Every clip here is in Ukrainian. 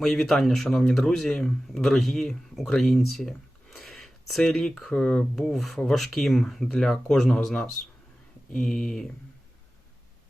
Мої вітання, шановні друзі, дорогі українці. Цей рік е, був важким для кожного з нас, і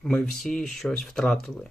ми всі щось втратили.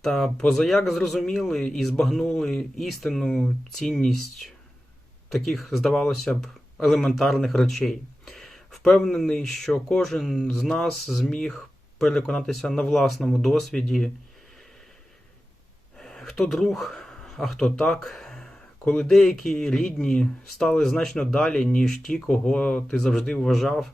Та позаяк зрозуміли і збагнули істинну цінність таких, здавалося б, елементарних речей. Впевнений, що кожен з нас зміг переконатися на власному досвіді хто друг, а хто так, коли деякі рідні стали значно далі, ніж ті, кого ти завжди вважав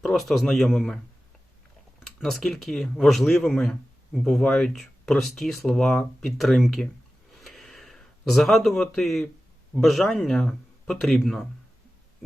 просто знайомими. Наскільки важливими бувають прості слова підтримки. Загадувати бажання потрібно.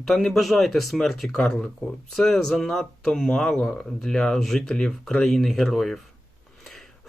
Та не бажайте смерті карлику. Це занадто мало для жителів країни героїв.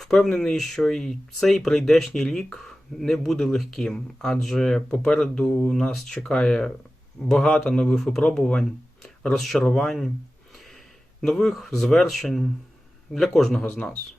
Впевнений, що і цей прийдешній рік не буде легким, адже попереду нас чекає багато нових випробувань, розчарувань, нових звершень для кожного з нас.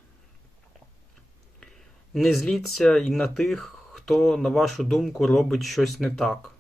Не зліться і на тих, хто, на вашу думку, робить щось не так.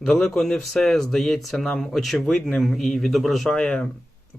Далеко не все здається нам очевидним і відображає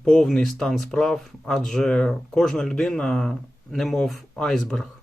повний стан справ, адже кожна людина немов айсберг.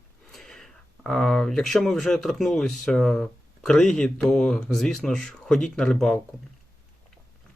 Якщо ми вже торкнулися криги, то, звісно ж, ходіть на рибалку.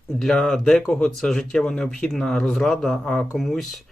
Для декого це життєво необхідна розрада, а комусь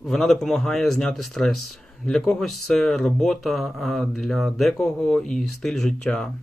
вона допомагає зняти стрес. Для когось це робота, а для декого і стиль життя.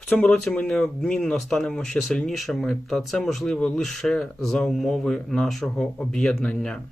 В цьому році ми неодмінно станемо ще сильнішими, та це можливо лише за умови нашого об'єднання.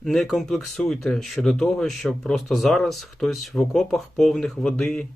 Не комплексуйте щодо того, що просто зараз хтось в окопах повних води,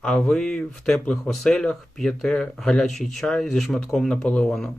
а ви в теплих оселях п'єте гарячий чай зі шматком Наполеону.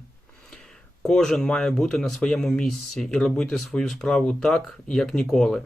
Кожен має бути на своєму місці і робити свою справу так, як ніколи.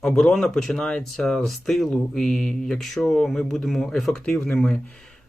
Оборона починається з тилу, і якщо ми будемо ефективними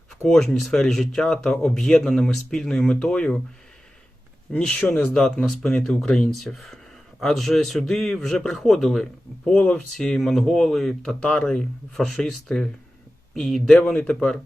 в кожній сфері життя та об'єднаними спільною метою, ніщо не здатно спинити українців. Адже сюди вже приходили половці, монголи, татари, фашисти. І де вони тепер?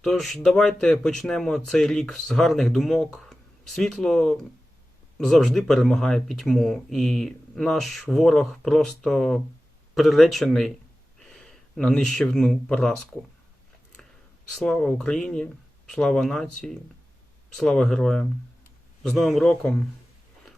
Тож, давайте почнемо цей рік з гарних думок. Світло завжди перемагає пітьму, і наш ворог просто приречений на нищівну поразку. Слава Україні, слава нації, слава героям! З Новим роком!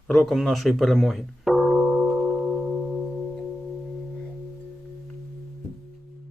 Роком нашої перемоги.